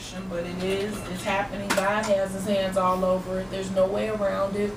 portion, but it is, it's happening. God has his hands all over it. There's no way around it.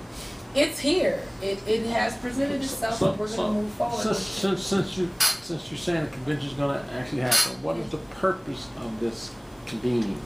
It's here. It, it has presented itself So- and we're so- gonna move forward. Since, since, since you, since you're saying the convention's gonna actually happen, what is the purpose of this convening?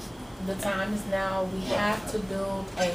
The time is now. We have to build a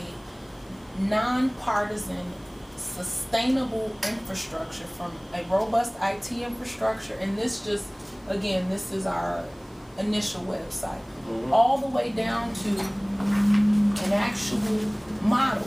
nonpartisan, sustainable infrastructure from a robust IT infrastructure. And this just, again, this is our initial website. Mm-hmm. all the way down to an actual model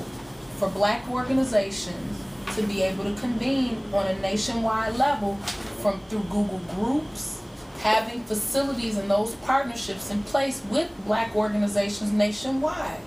for black organizations to be able to convene on a nationwide level from through Google Groups, having facilities and those partnerships in place with black organizations nationwide.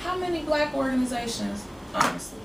How many black organizations, honestly,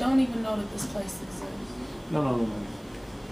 don't even know that this place exists? No, no, no, no.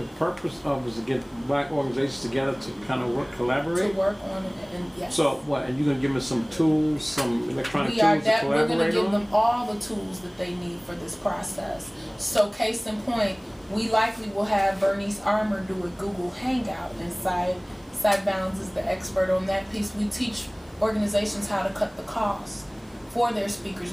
The purpose of is to get black organizations together to kind of work, collaborate? To collaborate? work on it and yes. So what, and you're gonna give them some tools, some electronic We are tools to that, we're gonna give on? them all the tools that they need for this process. So case in point, we likely will have Bernice Armour do a Google Hangout inside, Sy Bounds is the expert on that piece. We teach organizations how to cut the cost for their speakers.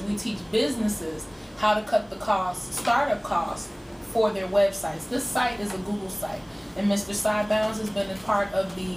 We teach businesses how to cut the cost, startup costs for their websites. This site is a Google site, and Mr. Sy Bounds has been a part of the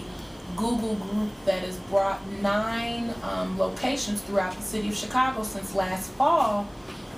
Google group that has brought nine um, locations throughout the city of Chicago since last fall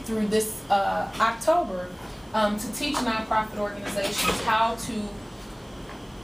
through this uh, October um, to teach nonprofit organizations how to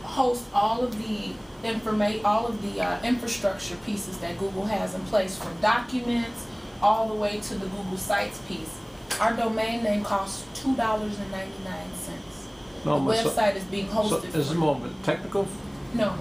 host all of the informa- all of the uh, infrastructure pieces that Google has in place from documents all the way to the Google Sites piece. Our domain name costs two dollars and ninety nine cents. The No, but so- website is being So hosted. this is more of a technical, no.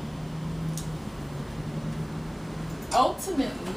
Ultimately,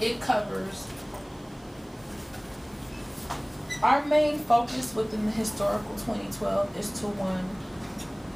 it covers our main focus within the historical 2012 is to one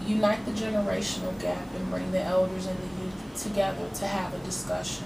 unite the generational gap and bring the elders and the youth together to have a discussion.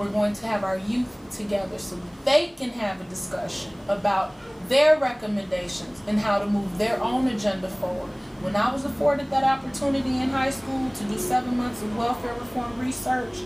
We're going to have our youth together so they can have a discussion about their recommendations and how to move their own agenda forward. When I was afforded that opportunity in high school to do seven months of welfare reform research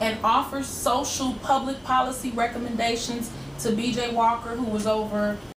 and offer social public policy recommendations to BJ Walker, who was over